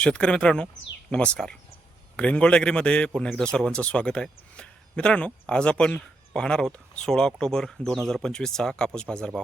शेतकरी मित्रांनो नमस्कार. ग्रीन गोल्ड ॲग्रीमध्ये पुन्हा एकदा सर्वांचं स्वागत आहे. मित्रांनो आज आपण पाहणार आहोत सोळा ऑक्टोबर दोन हजार पंचवीसचा कापूस बाजारभाव.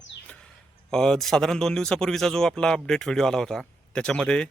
साधारण दोन दिवसापूर्वीचा जो आपला अपडेट व्हिडिओ आला होता त्याच्यामध्ये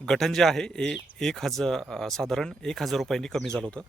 गठण जे आहे ए एक हजार साधारण एक हजार रुपयांनी कमी झालं होतं.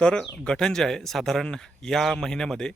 तर गठण जे आहे साधारण या महिन्यामध्ये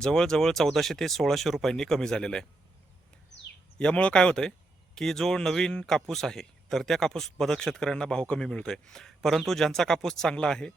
जवळजवळ चौदाशे ते सोळाशे रुपयांनी कमी झालेलं आहे. यामुळं काय होतं आहे की जो नवीन कापूस आहे तर त्या कापूस बदक शेतकऱ्यांना भाव कमी मिळतो आहे परंतु ज्यांचा कापूस चांगला आहे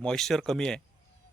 मॉइश्चर कमी आहे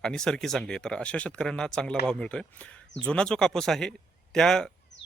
आणि सरकी चांगली आहे तर अशा शेतकऱ्यांना चांगला भाव मिळतो आहे जुना जो कापूस आहे त्या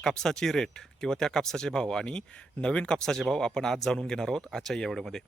कापसाची रेट किंवा त्या कापसाचे भाव आणि नवीन कापसाचे भाव आपण आज जाणून घेणार आहोत आजच्या या व्हिडिओमध्ये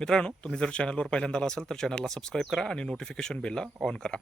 मित्रांनो तुम्ही जर चॅनलवर पहिल्यांदा आला असाल तर चॅनलला सबस्क्राईब करा आणि नोटिफिकेशन बेलला ऑन करा.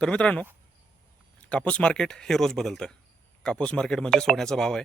तर मित्रांनो कापूस मार्केट हे रोज बदलतं. कापूस मार्केट म्हणजे सोन्याचा भाव आहे.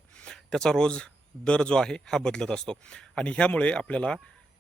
त्याचा रोज दर जो आहे हा बदलत असतो. आणि ह्यामुळे आपल्याला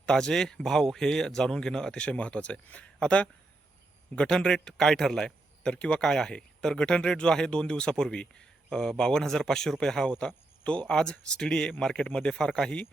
ताजे भाव हे जाणून घेणं अतिशय महत्त्वाचं आहे. आता गठन रेट काय ठरला आहे तर किंवा काय आहे? तर गठन रेट जो आहे दोन दिवसापूर्वी बावन्न हजार पाचशे रुपये हा होता. तो आज स्टडी आहे. मार्केटमध्ये फार काही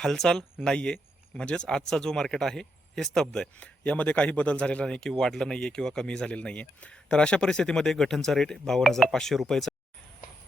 हालचाल नाही आहे म्हणजेच आजचा जो मार्केट आहे हे स्तब्ध आहे. यामध्ये काही बदल झालेला नाही किंवा वाढलं नाही आहे किंवा कमी झालेलं नाही आहे तर अशा परिस्थितीमध्ये गठनचा रेट बावन्न हजार पाचशे रुपयेचा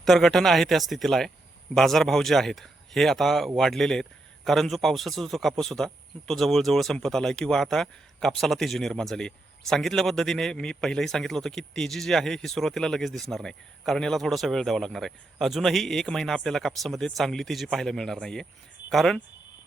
तर गठन आहे त्या स्थितीला आहे. बाजारभाव जे आहेत हे आता वाढलेले आहेत. कारण जो पावसाचा जो कापूस होता तो जवळजवळ संपत आला आहे किंवा आता कापसाला तेजी निर्माण झाली आहे. सांगितल्या पद्धतीने मी पहिलंही सांगितलं होतं की तेजी जी आहे ही सुरुवातीला लगेच दिसणार नाही. कारण याला थोडासा वेळ द्यावा लागणार आहे. अजूनही एक महिना आपल्याला कापसामध्ये चांगली तेजी पाहायला मिळणार नाही आहे कारण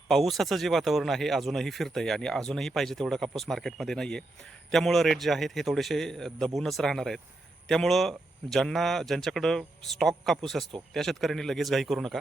पावसाचं जे वातावरण आहे अजूनही फिरतं आहे आणि अजूनही पाहिजे तेवढा कापूस मार्केटमध्ये नाही आहे त्यामुळं रेट जे आहेत हे थोडेसे दबूनच राहणार आहेत. त्यामुळं ज्यांना ज्यांच्याकडं स्टॉक कापूस असतो त्या शेतकऱ्यांनी लगेच घाई करू नका.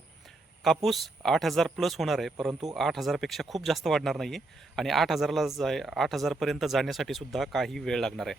कापूस आठ हजार प्लस होणार आहे परंतु आठ हजारपेक्षा खूप जास्त वाढणार नाही आहे आणि आठ हजारला जाय आठ हजारपर्यंत जाण्यासाठी सुद्धा काही वेळ लागणार आहे.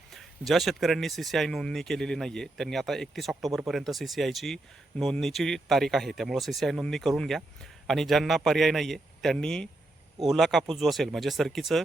ज्या शेतकऱ्यांनी सी सी आय नोंदणी केलेली नाही आहे त्यांनी आता एकतीस ऑक्टोबरपर्यंत सी सी आयची नोंदणीची तारीख आहे त्यामुळं सी सी आय नोंदणी करून घ्या. आणि ज्यांना पर्याय नाही आहे त्यांनी ओला कापूस जो असेल म्हणजे सरकीचं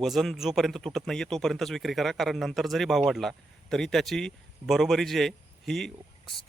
वजन जोपर्यंत तुटत नाही आहे तोपर्यंतच विक्री करा. कारण नंतर जरी भाव वाढला तरी त्याची बरोबरी जी आहे ही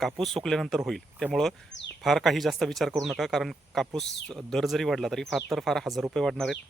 कापूस सुकल्यानंतर होईल. त्यामुळं फार काही जास्त विचार करू नका. कारण कापूस दर जरी वाढला तरी फार तर फार हजार रुपये वाढणार आहेत.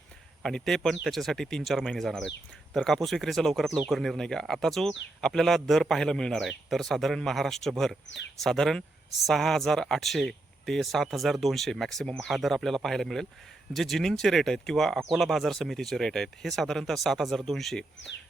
आणि ते पण त्याच्यासाठी तीन चार महिने जाणार आहेत. तर कापूस विक्रीचा लवकरात लवकर निर्णय घ्या. आता जो आपल्याला दर पाहायला मिळणार आहे तर साधारण महाराष्ट्रभर साधारण सहा हजार आठशे ते सात हजार दोनशे मॅक्सिमम हा दर आपल्याला पाहायला मिळेल. जे जिनिंगचे रेट आहेत किंवा अकोला बाजार समितीचे रेट आहेत हे साधारणतः सात हजार दोनशे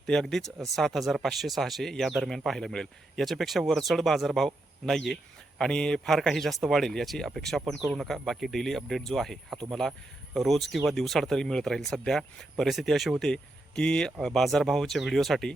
ते अगदीच सात हजार पाचशे सहाशे या दरम्यान पाहायला मिळेल. याच्यापेक्षा वरचढ बाजारभाव नाही आहे आणि फार काही जास्त वाढेल याची अपेक्षा पण करू नका. बाकी डेली अपडेट जो आहे हा तुम्हाला रोज किंवा दिवसाड तरी मिळत राहील. सध्या परिस्थिती अशी होते की बाजारभावाच्या व्हिडिओसाठी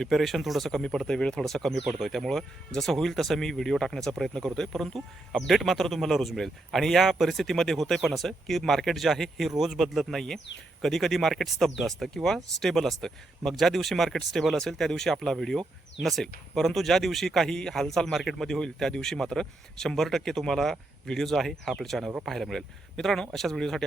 प्रिपेरेशन थोडंसं कमी पडतं वेळ थोडासा कमी पडतोय. त्यामुळं जसं होईल तसं मी व्हिडिओ टाकण्याचा प्रयत्न करतोय. परंतु अपडेट मात्र तुम्हाला रोज मिळेल. आणि या परिस्थितीमध्ये होतंय पण असं की मार्केट जे आहे हे रोज बदलत नाही आहे कधी कधी मार्केट स्तब्ध असतं किंवा स्टेबल असतं. मग ज्या दिवशी मार्केट स्टेबल असेल त्या दिवशी आपला व्हिडिओ नसेल. परंतु ज्या दिवशी काही हालचाल मार्केटमध्ये होईल त्या दिवशी मात्र शंभर टक्के तुम्हाला व्हिडिओ जो आहे हा आपल्या चॅनलवर पाहायला मिळेल. मित्रांनो अशाच व्हिडिओसाठी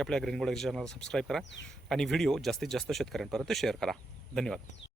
आपल्या ग्रीन बोर्ड चॅनल सबस्क्राईब करा आणि व्हिडिओ जास्तीत जास्त शेतकऱ्यांपर्यंत शेअर करा. धन्यवाद.